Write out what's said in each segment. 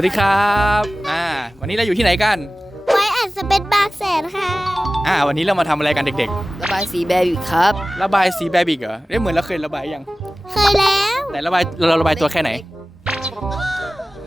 วัสดีครับอ่าวันนี้เราอยู่ที่ไหนกัน ไว้อัดสเปซบางแสนค่ะ อ่า วันนี้เรามาทำอะไรกันเด็กระบายสีแบบอีกครับๆ ระบายสีแบบิกเหรอได้เหมือนเราเคยระบายยัง เคยแล้วแต่ระบายเราระบายตัวแค่ไหน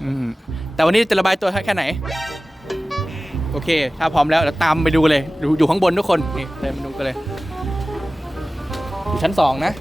อืม แต่วันนี้จะระบายตัวแค่ไหน โอเค ถ้าพร้อมแล้วเราตามไปดูเลย ดูอยู่ข้างบนทุกคน นี่เดินมาดูกันเลย อยู่ชั้นสองนะ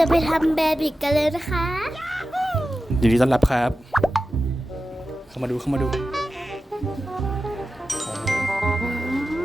จะไปทำแบบิกกันเลยนะคะยินดีต้อนรับครับ เข้ามาดูเข้ามาดู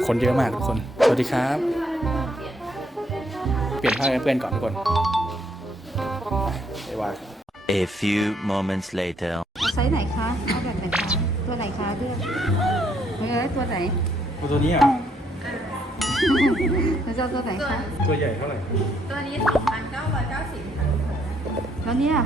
คนเยอะมากทุกคน สวัสดีครับ เปลี่ยนผ้าให้เพื่อนก่อนทุกคนไปว่า A few moments later. เอาไซส์ไหนคะเอาแบบไหนคะ ตัวไหนคะเลือกเออตัวไหน ตัวนี้อะ เราจะเอาตัวไหนคะตัวใหญ่เท่าไหร่ตัวนี้ 2,990ค่ะลูกค้าแล้วเนี่ย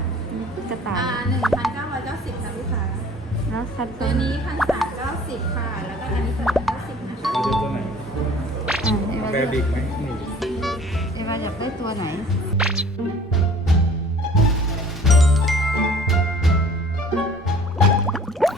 กระต่ายอ่า1,990ค่ะลูกค้า แล้วคันตัวนี้1,390ค่ะ แล้วก็อันนี้2,090นะคะเราจะตัวไหนอ่าเอวาแบเลือกบิกไหมนี่เอวาอยากได้ตัวไหน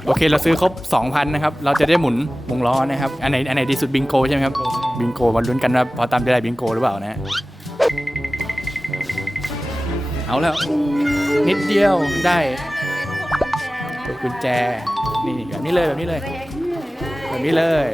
โอเคเราซื้อครบ 2,000 นะครับ เราจะได้หมุนวงล้อนะครับ อันไหนอันไหนดีสุดบิงโกใช่ไหมครับ บิงโกมาลุ้นกันว่าพอตามจะได้บิงโกหรือเปล่านะฮะเอาแล้ว นิดเดียวได้กดกุญแจ นี่แบบนี้เลยแบบนี้เลย แบบนี้เลย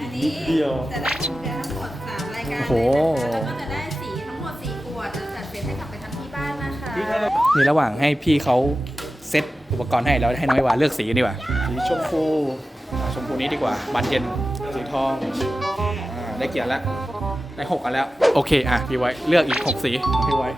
อันนี้เดียวจะได้กุญแจทั้งหมด3รายการโอ้โห เลยนะคะแล้วก็จะได้สีทั้งหมด4ขวดจะจัดเซตให้กลับไปทำที่บ้านนะคะ นี่ระหว่างให้พี่เขาเซ็ต อุปกรณ์ให้แล้วให้น้องไอวาเลือกสีกันดีกว่าสีชมพูอ่าชมพูนี้ดีกว่าบานเย็นสีทองอ่าได้เกียรติแล้วได้หกอันแล้วโอเคอะพี่ไว้เลือกอีกหกสีของพี่ไว้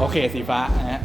โอเคสีฟ้านะฮะ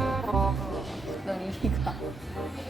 ตัวนี้ดีกว่า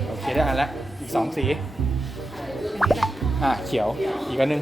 โอเคได้อันแล้วอีกสองสีอะเขียวอีกอันหนึง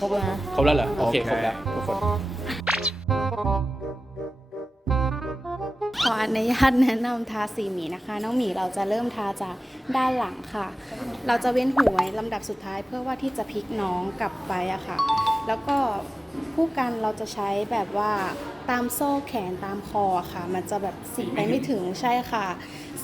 ครบแล้วนะ ครบแล้วเหรอ โอเค ครบแล้วทุกคน ขออนุญาตแนะนำทาสีหมีนะคะ น้องหมีเราจะเริ่มทาจากด้านหลังค่ะ เราจะเว้นหัวไว้ลำดับสุดท้ายเพื่อว่าที่จะพลิกน้องกลับไปอะค่ะ แล้วก็ผู้กันเราจะใช้แบบว่าตามโซ่แขนตามคอค่ะ มันจะแบบสีไปไม่ถึงใช่ค่ะ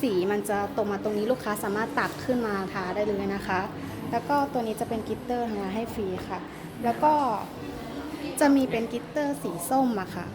สีมันจะตรงมาตรงนี้ลูกค้าสามารถตักขึ้นมาทาได้เลยนะคะ แล้วก็ตัวนี้จะเป็นกิตเตอร์ทำงานให้ฟรีค่ะ แล้วก็ จะมีเป็นกลิตเตอร์สีส้มอะค่ะ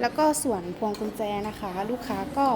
แล้วก็ส่วนพวงกุญแจนะคะ ลูกค้าก็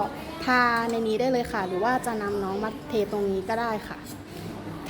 ทาในนี้ได้เลยค่ะ หรือว่าจะนำน้องมาเทตรงนี้ก็ได้ค่ะ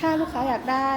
ถ้าลูกค้าอยากได้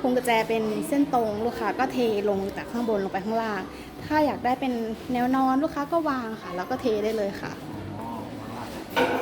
พวงกุญแจเป็นเส้นตรง ลูกค้าก็เทลงจากข้างบนลงไปข้างล่าง ถ้าอยากได้เป็นแนวนอนลูกค้าก็วางค่ะ แล้วก็เทได้เลยค่ะ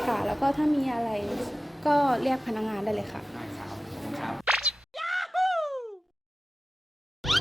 ค่ะ แล้วก็ถ้ามีอะไรก็เรียกพนักงานได้เลยค่ะ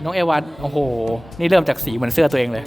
น้องเอวัตโอ้โห นี่เริ่มจากสีเหมือนเสื้อตัวเองเลย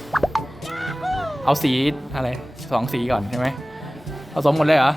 เอาสีอะไรสองสีก่อนใช่ไหมผสมหมดเลยเหรอ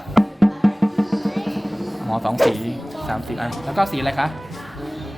หมอสองสีสามสีอัน แล้วก็สีอะไรคะ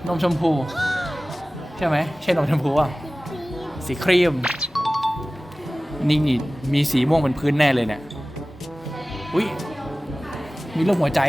นมชมพู ใช่ไหมใช่นมชมพูอะสีครีม นี่นี่มีสีม่วงบนพื้นแน่เลยเนี่ย อุ้ยมีรูปหัวใจ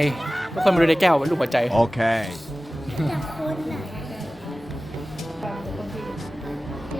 ทุกคนมาดูในแก้วเป็นรูปหัวใจ Okay. จากคนน่ะ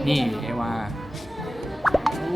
นี่เอวาอ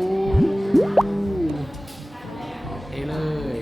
เอเลย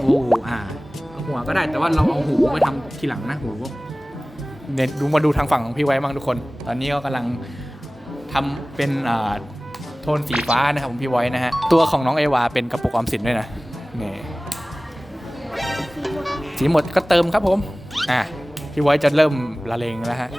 โอ้อ่าหัวก็ได้แต่ว่าเราเอาหูไปทำทีหลังนะหูเนี่ยดูมาดูทางฝั่งของพี่ไว้บ้างทุกคน ตอนนี้ก็กำลังทำเป็นอ่าโทนสีฟ้านะครับของพี่ไว้นะฮะ ตัวของน้องเอวาเป็นกระปุกออมสินด้วยนะนี่สีหมดก็เติมครับผม อะ พี่ไว้จะเริ่มละเลงแล้วฮะ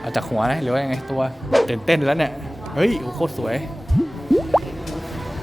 เอาจากหัวนะหรือว่ายังไงตัวตื่นเต้นแล้วเนี่ย เฮ้ยโอ้โคตรสวย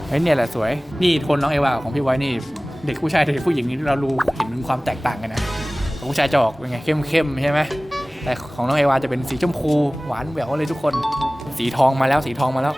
เฮ้ยเนี่ยแหละสวย นี่โทนน้องเอวาของพี่ไว้นี่ เด็กผู้ชายเด็กผู้หญิงนี่เรารู้เห็นถึงความแตกต่างกันนะของผู้ชายจะออกเป็นไงเข้มเข้มๆใช่ไหมแต่ของน้องเอวาจะเป็นสีชมพูหวานแหววเลยทุกคน สีทองมาแล้วสีทองมาแล้ว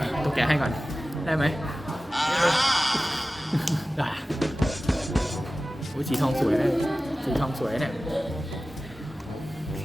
อะตัวแกให้ก่อนได้ไหมโอ้ยสีทองสวยนะสีทองสวยเนี่ย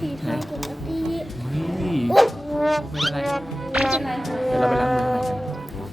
สีทองปกตินี่ไม่เป็นไรเดี๋ยวเราไปล้างมือใหม่กัน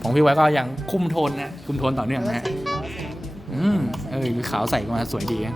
ของพี่ไว้ก็ยังคุมโทนนะคุมโทนต่อเนื่องนะอืมเอขาวใส่มาสวยดีนะ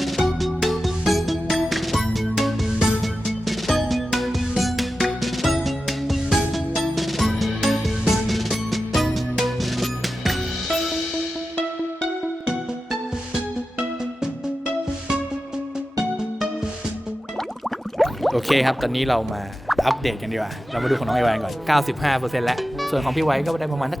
โอเคครับ ตอนนี้เรามาอัปเดตกันดีกว่า เรามาดูของน้องไอวานก่อน 95%แล้ว ส่วนของพี่ไว้ก็ได้ประมาณสัก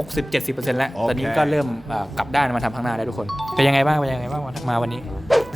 60-70%แล้ว ตอนนี้ก็เริ่มอ่ากลับด้านมาทำข้างหน้าได้ทุกคน เป็นยังไงบ้าง เป็นยังไงบ้างมาวันนี้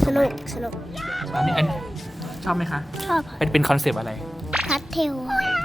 สนุกสนุกอันนี้อันชอบไหมคะ ชอบเป็นเป็นคอนเซปต์อะไร พัดเทล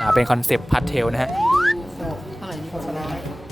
อ่า เป็นคอนเซปต์พัทเทลนะฮะ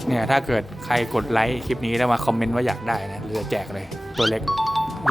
เนี่ย ถ้าเกิดใครกดไลค์คลิปนี้แล้วมาคอมเมนต์ว่าอยากได้นะ เรือแจกเลย ตัวเล็ก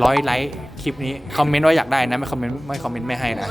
ร้อยไลค์คลิปนี้คอมเมนต์ว่าอยากได้นะไม่คอมเมนต์ไม่คอมเมนต์ไม่ให้นะ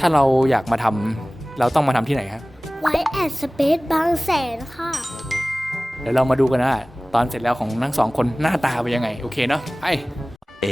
ถ้าเราอยากมาทำเราต้องมาทำที่ไหนครับ ไว้แอดสเปซบางแสนค่ะ เดี๋ยวเรามาดูกันนะตอนเสร็จแล้วของทั้งสองคนหน้าตาเป็นยังไง โอเคเนาะไป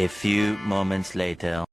A few moments later.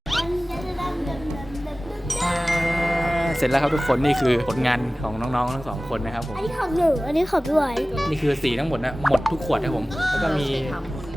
เสร็จแล้วครับทุกคนนี่คือผลงานของน้องๆทั้งสองคนนะครับผมอันนี้ของหนูอันนี้ของพี่ไว้นี่คือสีทั้งหมดนะหมดทุกขวดนะครับผมแล้วก็มี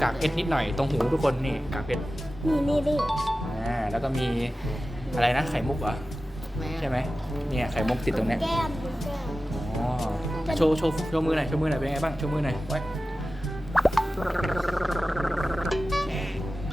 กากเพชรนิดหน่อยตรงหูทุกคนนี่กากเพชรนี่นี่นี่อ่าแล้วก็มีอะไรนะไข่มุกเหรอใช่ไหมเนี่ยไข่มุกติดตรงเนี้ยแก้มดูแก้มอ๋อโชว์โชว์โชว์มือหน่อยโชว์มือหน่อยเป็นไงบ้างโชว์มือหน่อยไว้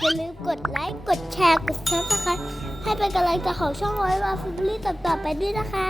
อย่าลืมกดไลค์ กดแชร์ กดซับสไครต์ให้เป็นกำลังใจของช่องไว้มาฟิลลี่ต่อๆไปด้วยนะคะ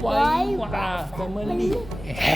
ไว้ว่าแฟมิลี่แหม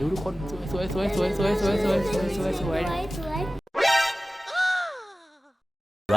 ดูทุกคนสวยสวยสวยสวยสวยสวยสวยสวยสวยสวยสวย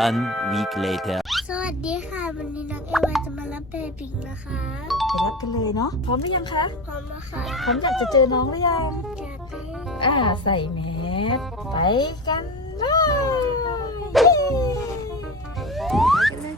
One week later. สวัสดีค่ะ วันนี้น้องเอวาจะมารับเบบิกนะคะไปรับกันเลยเนาะพร้อมหรือยังคะพร้อมแล้วค่ะพร้อมอยากจะเจอน้องหรือยังจัดเลยอ่าใส่แมสไปกันเลยเย้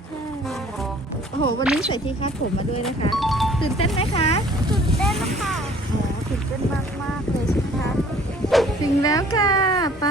โอ้โห วันนี้ใส่ที่คาดผมมาด้วยนะคะ ตื่นเต้นไหมคะตื่นเต้นนะคะอ๋อตื่นเต้นมากมากๆเลยใช่ไหมคะ ถึงแล้วค่ะไป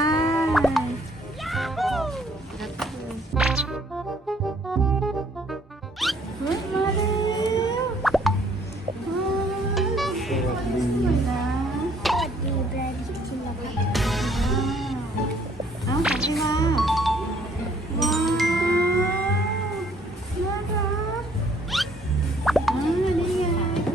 เฮ้ยมาแล้วว้าวสวยนะ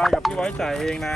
ว่ากับพี่ไว้จ่ายเองนะ